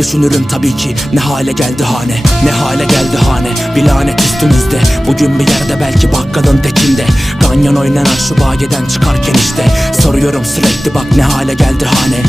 Düşünürüm tabii ki ne hale geldi hane Ne hale geldi hane. Bir lanet üstümüzde Bugün bir yerde belki bakkalın tekinde. Ganyan oynanan şu bayeden çıkarken işte Soruyorum sürekli bak ne hale geldi hane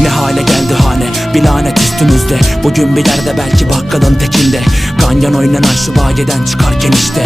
ne hale geldi hane. Bir lanet üstümüzde Bugün bir yerde belki bakkalın tekinde. Ganyan oynanan şu bayeden çıkarken işte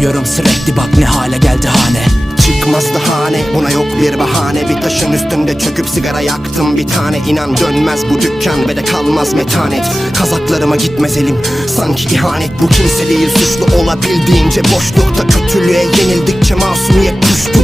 Soruyorum sürekli bak ne hale geldi hane. Çıkmazdı hane buna yok bir bahane. Bir taşın üstünde çöküp sigara yaktım bir tane. İnan dönmez bu dükkan ve de kalmaz metanet. Kazaklarıma gitmez elim. Sanki ihanet Bu kimse değil suçlu olabildiğince boşlukta Kötülüğe yenildikçe masumiyet kuştu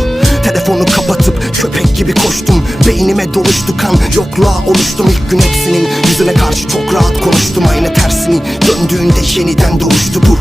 Telefonu kapatıp köpek gibi koştum. Beynime doluştu kan yokluğa oluştum ilk gün hepsinin. Yüzüne karşı çok rahat konuştum aynı tersini. Döndüğünde yeniden doğuştu bu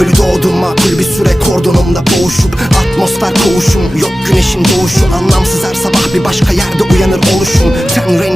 Ölü doğdum makul bir süre kordonumda boğuşup Atmosfer koğuşum. Yok güneşin doğuşu Anlamsız her sabah bir başka yerde uyanır oluşum. Ten rengi